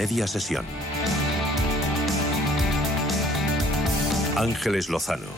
media sesión. Ángeles Lozano.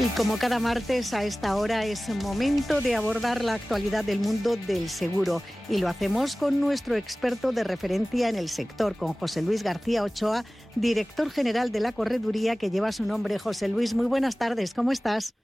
Y como cada martes a esta hora es momento de abordar la actualidad del mundo del seguro. Y lo hacemos con nuestro experto de referencia en el sector, con José Luis García Ochoa, director general de la correduría que lleva su nombre. José Luis, muy buenas tardes, ¿cómo estás?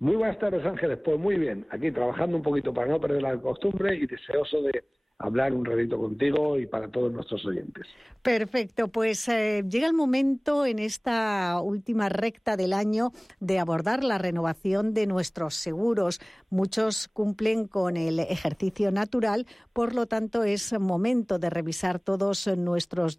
Muy buenas tardes, Ángeles. Pues muy bien, aquí trabajando un poquito para no perder la costumbre y deseoso de hablar un ratito contigo y para todos nuestros oyentes. Perfecto, pues eh, llega el momento en esta última recta del año de abordar la renovación de nuestros seguros. Muchos cumplen con el ejercicio natural, por lo tanto es momento de revisar todos nuestros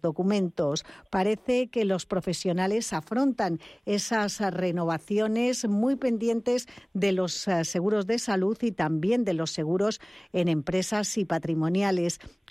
documentos. Parece que los profesionales afrontan esas renovaciones muy pendientes de los eh, seguros de salud y también de los seguros en empresas y patrimoniales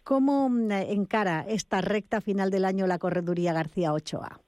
¿Cómo mm, encara esta recta final del año la correduría García Ochoa?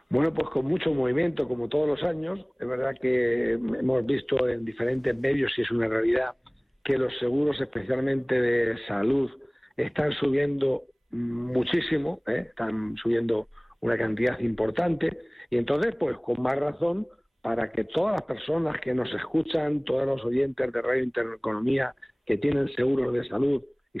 Bueno, pues con mucho movimiento, como todos los años. Es verdad que hemos visto en diferentes medios, y es una realidad, que los seguros, especialmente de salud, están subiendo muchísimo, ¿eh? están subiendo una cantidad importante. Y entonces, pues con más razón, para que todas las personas que nos escuchan, todos los oyentes de Radio Intereconomía que tienen seguros de salud, y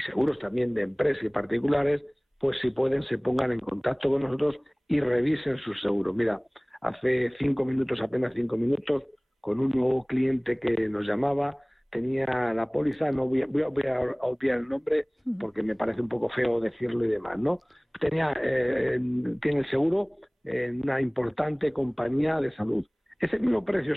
seguros también de empresas y particulares, pues si pueden se pongan en contacto con nosotros y revisen sus seguros. Mira, hace cinco minutos, apenas cinco minutos, con un nuevo cliente que nos llamaba, tenía la póliza, no voy a, voy a, obviar el nombre porque me parece un poco feo decirlo y demás, ¿no? Tenía, eh, tiene el seguro en una importante compañía de salud. Ese mismo precio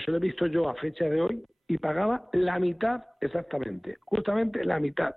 se lo he visto yo a fecha de hoy y pagaba la mitad exactamente, justamente la mitad.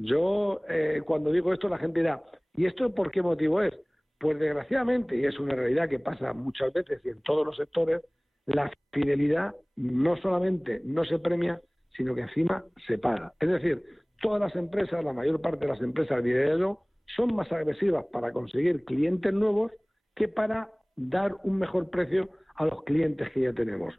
Yo, eh, cuando digo esto, la gente dirá, ¿y esto por qué motivo es? Pues desgraciadamente, y es una realidad que pasa muchas veces y en todos los sectores, la fidelidad no solamente no se premia, sino que encima se paga. Es decir, todas las empresas, la mayor parte de las empresas de son más agresivas para conseguir clientes nuevos que para dar un mejor precio a los clientes que ya tenemos.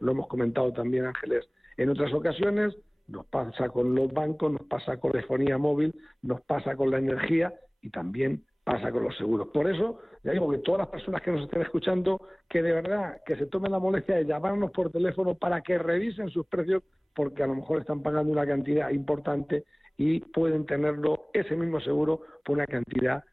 Lo hemos comentado también, Ángeles, en otras ocasiones nos pasa con los bancos, nos pasa con la telefonía móvil, nos pasa con la energía y también pasa con los seguros. Por eso, ya digo que todas las personas que nos estén escuchando, que de verdad que se tomen la molestia de llamarnos por teléfono para que revisen sus precios, porque a lo mejor están pagando una cantidad importante y pueden tenerlo ese mismo seguro por una cantidad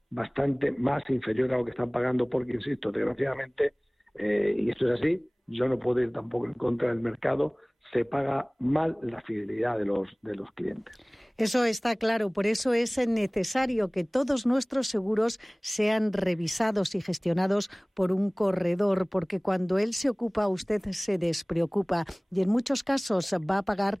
bastante más inferior a lo que están pagando, porque, insisto, desgraciadamente, eh, y esto es así, yo no puedo ir tampoco en contra del mercado, se paga mal la fidelidad de los, de los clientes. Eso está claro, por eso es necesario que todos nuestros seguros sean revisados y gestionados por un corredor, porque cuando él se ocupa, usted se despreocupa y en muchos casos va a pagar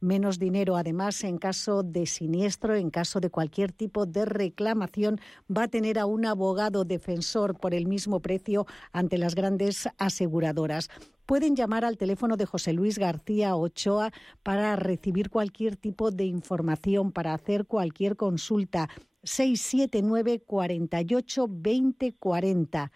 menos dinero. Además, en caso de siniestro, en caso de cualquier tipo de reclamación, va a tener a un abogado defensor por el mismo precio ante las grandes aseguradoras pueden llamar al teléfono de José Luis García Ochoa para recibir cualquier tipo de información, para hacer cualquier consulta. 679 48 20 40.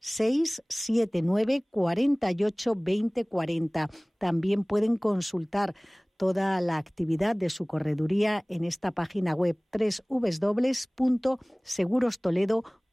679 48 20 40. También pueden consultar toda la actividad de su correduría en esta página web www.segurostoledo.com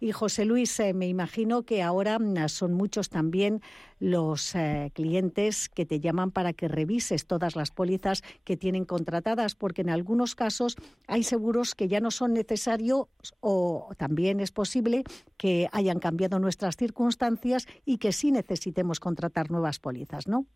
y José Luis, eh, me imagino que ahora mm, son muchos también los eh, clientes que te llaman para que revises todas las pólizas que tienen contratadas, porque en algunos casos hay seguros que ya no son necesarios o también es posible que hayan cambiado nuestras circunstancias y que sí necesitemos contratar nuevas pólizas, ¿no?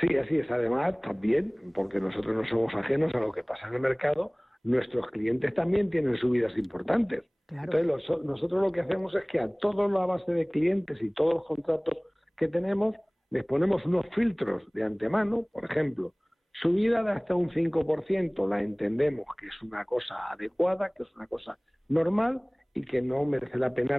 Sí, así es. Además, también, porque nosotros no somos ajenos a lo que pasa en el mercado, nuestros clientes también tienen subidas importantes. Entonces, nosotros lo que hacemos es que a toda la base de clientes y todos los contratos que tenemos, les ponemos unos filtros de antemano, por ejemplo, subida de hasta un 5%, la entendemos que es una cosa adecuada, que es una cosa normal y que no merece la pena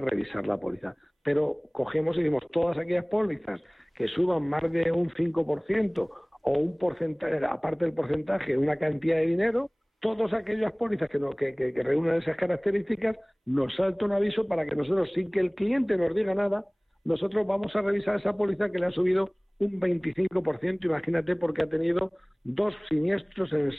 revisar la póliza. Pero cogemos y decimos todas aquellas pólizas que suban más de un 5% o un porcentaje, aparte del porcentaje, una cantidad de dinero, todas aquellas pólizas que, que, que, reúnan esas características, nos salta un aviso para que nosotros, sin que el cliente nos diga nada, nosotros vamos a revisar esa póliza que le ha subido un 25%, imagínate, porque ha tenido dos siniestros en el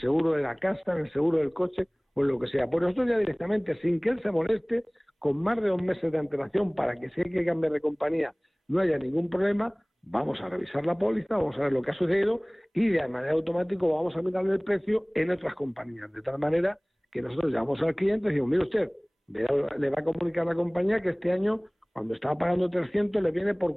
seguro de la casa, en el seguro del coche o en lo que sea. Por nosotros ya directamente, sin que él se moleste, con más de dos meses de antelación para que si hay que cambiar de compañía no haya ningún problema, vamos a revisar la póliza, vamos a ver lo que ha sucedido y de manera automática vamos a mirar el precio en otras compañías, de tal manera que nosotros llamamos al cliente y decimos, mire usted, le va a comunicar a la compañía que este año, cuando estaba pagando 300, le viene por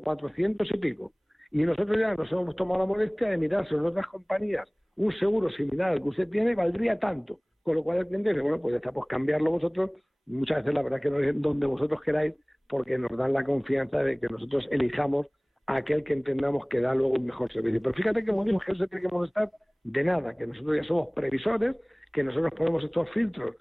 400 y pico. Y nosotros ya nos hemos tomado la molestia de mirarse en otras compañías un seguro similar al que usted tiene, valdría tanto. Con lo cual el cliente dice, bueno, pues ya está, pues cambiarlo vosotros. Muchas veces la verdad es que no es donde vosotros queráis, porque nos dan la confianza de que nosotros elijamos aquel que entendamos que da luego un mejor servicio. Pero fíjate que digo, que no se tiene que molestar de nada, que nosotros ya somos previsores, que nosotros ponemos estos filtros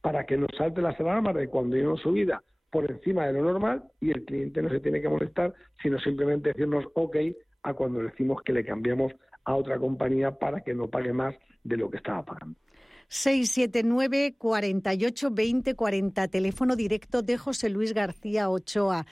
para que nos salte las alarmas de cuando hay una subida por encima de lo normal y el cliente no se tiene que molestar, sino simplemente decirnos ok a cuando decimos que le cambiamos a otra compañía para que no pague más de lo que estaba pagando. 679 48 20 40, teléfono directo de José Luis García Ochoa.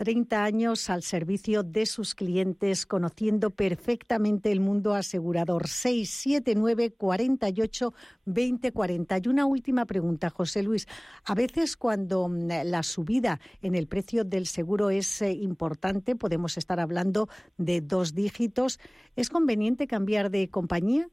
30 años al servicio de sus clientes, conociendo perfectamente el mundo asegurador. 679 48 20 40. Y una última pregunta, José Luis. A veces cuando mm, la subida en el precio del seguro es eh, importante, podemos estar hablando de dos dígitos, ¿es conveniente cambiar de compañía?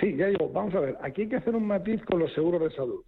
Sí, ya digo, vamos a ver, aquí hay que hacer un matiz con los seguros de salud.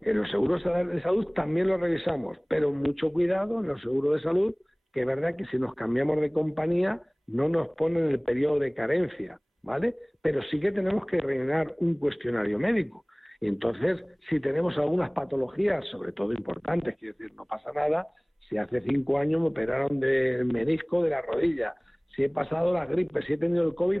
En los seguros de salud también lo revisamos, pero mucho cuidado en los seguros de salud, que es verdad que si nos cambiamos de compañía no nos ponen el periodo de carencia, ¿vale? Pero sí que tenemos que rellenar un cuestionario médico. Y entonces, si tenemos algunas patologías, sobre todo importantes, quiero decir, no pasa nada, si hace cinco años me operaron del menisco de la rodilla, si he pasado la gripe, si he tenido el COVID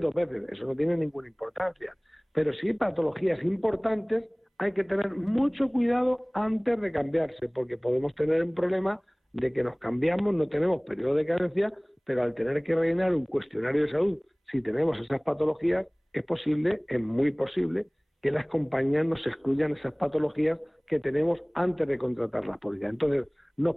dos veces, eso no tiene ninguna importancia. Pero si hay patologías importantes, hay que tener mucho cuidado antes de cambiarse, porque podemos tener un problema de que nos cambiamos, no tenemos periodo de carencia, pero al tener que rellenar un cuestionario de salud, si tenemos esas patologías, es posible, es muy posible, que las compañías nos excluyan esas patologías que tenemos antes de contratar las pólizas. Entonces, ¿nos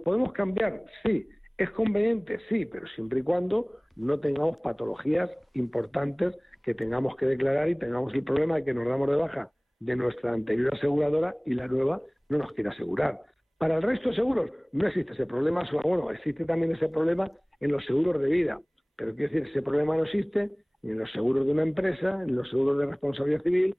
podemos cambiar? Sí. ¿Es conveniente? Sí, pero siempre y cuando no tengamos patologías importantes que tengamos que declarar y tengamos el problema de que nos damos de baja de nuestra anterior aseguradora y la nueva no nos quiere asegurar. Para el resto de seguros no existe ese problema, bueno, existe también ese problema en los seguros de vida, pero quiero decir, ese problema no existe ni en los seguros de una empresa, en los seguros de responsabilidad civil,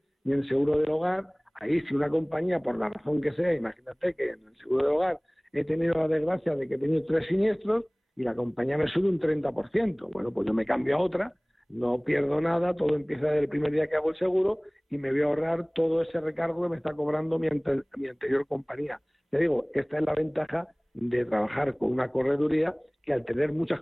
ni en el seguro del hogar. Ahí si una compañía, por la razón que sea, imagínate que en el seguro del hogar he tenido la desgracia de que he tenido tres siniestros y la compañía me sube un 30%. Bueno, pues yo me cambio a otra no pierdo nada, todo empieza desde el primer día que hago el seguro y me voy a ahorrar todo ese recargo que me está cobrando mi, anterior compañía. Te digo, esta es la ventaja de trabajar con una correduría que al tener muchas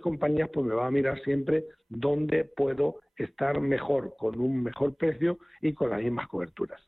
compañías pues me va a mirar siempre dónde puedo estar mejor, con un mejor precio y con las mismas coberturas.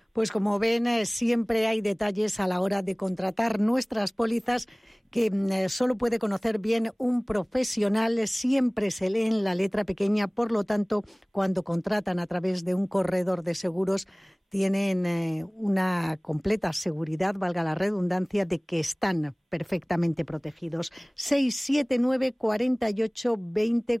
Pues como ven, eh, siempre hay detalles a la hora de contratar nuestras pólizas que mm, eh, solo puede conocer bien un profesional. Siempre se lee en la letra pequeña, por lo tanto, cuando contratan a través de un corredor de seguros, tienen eh, una completa seguridad, valga la redundancia, de que están perfectamente protegidos. 679 48 20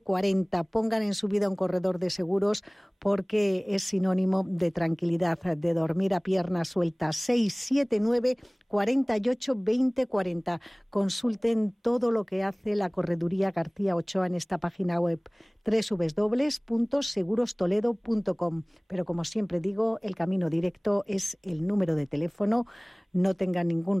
40. Pongan en su vida un corredor de seguros porque es sinónimo de tranquilidad, de dormir a piernas sueltas. 679 48 20 40. Consulten todo lo que hace la Correduría García Ochoa en esta página web www.segurostoledo.com. Pero como siempre digo, el camino directo es el número de teléfono. No tengan ningún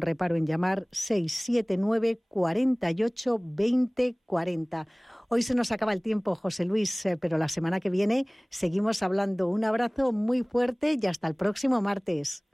reparo en llamar 679 48 20 40. Hoy se nos acaba el tiempo, José Luis, eh, pero la semana que viene seguimos hablando. Un abrazo muy fuerte y hasta el próximo martes.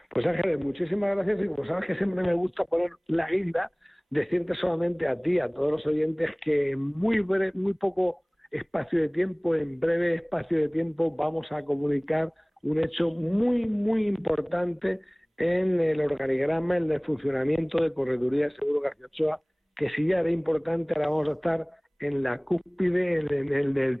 Pues Ángeles, muchísimas gracias y como sabes que siempre me gusta poner la guinda, decirte solamente a ti, a todos los oyentes, que muy, muy poco espacio de tiempo, en breve espacio de tiempo, vamos a comunicar un hecho muy, muy importante en el organigrama, en el funcionamiento de Correduría de Seguro García Ochoa, que si ya era importante, ahora vamos a estar en la cúspide, en el del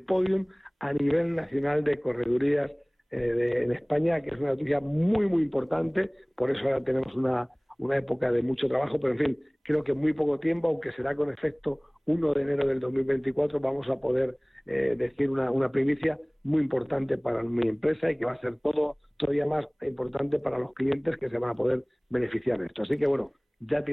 podium a nivel nacional de corredurías eh, en España, que es una noticia muy, muy importante. Por eso ahora tenemos una, una época de mucho trabajo, pero en fin, creo que muy poco tiempo, aunque será con efecto 1 de enero del 2024, vamos a poder eh, decir una, una primicia muy importante para mi empresa y que va a ser todo todavía más importante para los clientes que se van a poder beneficiar de esto. Así que bueno, ya te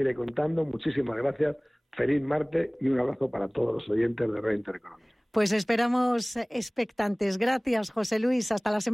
iré contando. Muchísimas gracias. Feliz martes y un abrazo para todos los oyentes de Red Intereconomía. Pues esperamos expectantes. Gracias, José Luis. Hasta la semana.